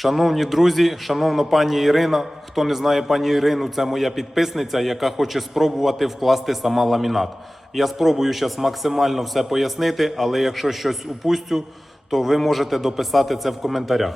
Шановні друзі, шановна пані Ірина, хто не знає пані Ірину, це моя підписниця, яка хоче спробувати вкласти сама ламінат. Я спробую зараз максимально все пояснити, але якщо щось упустю, то ви можете дописати це в коментарях.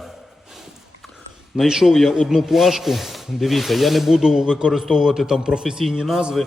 Знайшов я одну плашку. Дивіться, я не буду використовувати там професійні назви.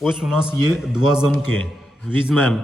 Ось у нас є два замки. Візьмемо,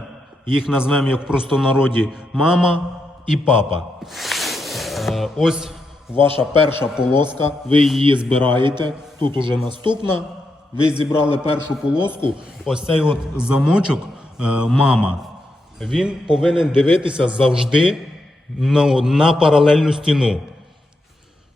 їх назвемо як в простонароді мама і папа. Е, Ось ваша перша полоска, ви її збираєте. Тут уже наступна. Ви зібрали першу полоску. Ось цей от замочок е, мама. Він повинен дивитися завжди на, на паралельну стіну.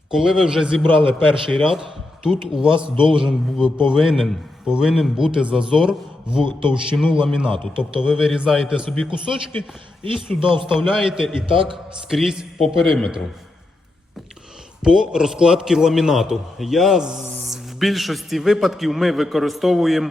Коли ви вже зібрали перший ряд, тут у вас должен, повинен, повинен бути зазор в товщину ламінату. Тобто ви вирізаєте собі кусочки і сюди вставляєте і так скрізь по периметру. По розкладці ламінату. Я в більшості випадків ми використовуємо,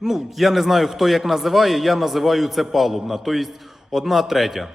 ну, я не знаю, хто як називає, я називаю це палубна, тобто одна третя.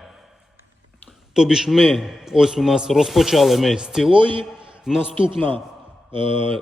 Тобі ж ми, ось у нас розпочали ми з цілої. Наступна, е,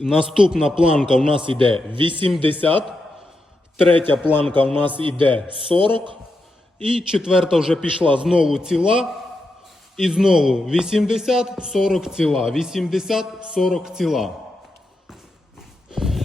наступна планка у нас йде 80, третя планка у нас йде 40, і четверта вже пішла знову ціла. І знову 80, 40 ціла. 80, 40 ціла.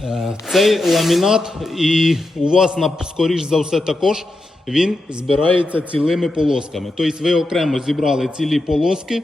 Е, Цей ламінат, і у вас, скоріш за все, також він збирається цілими полосками. Тобто ви окремо зібрали цілі полоски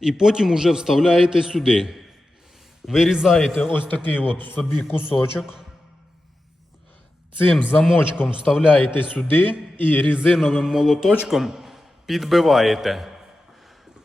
і потім уже вставляєте сюди. Вирізаєте ось такий от собі кусочок. Цим замочком вставляєте сюди і різиновим молоточком підбиваєте.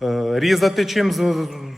Е, Різати чим,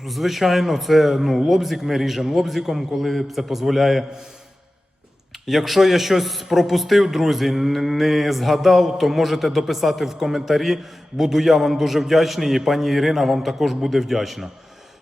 звичайно, це ну, лобзик, ми ріжемо лобзиком, коли це дозволяє. Якщо я щось пропустив, друзі, не згадав, то можете дописати в коментарі. Буду я вам дуже вдячний, і пані Ірина вам також буде вдячна.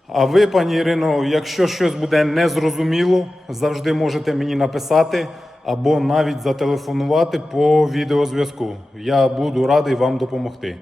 А ви, пані Ірино, якщо щось буде незрозуміло, завжди можете мені написати або навіть зателефонувати по відеозв'язку. Я буду радий вам допомогти.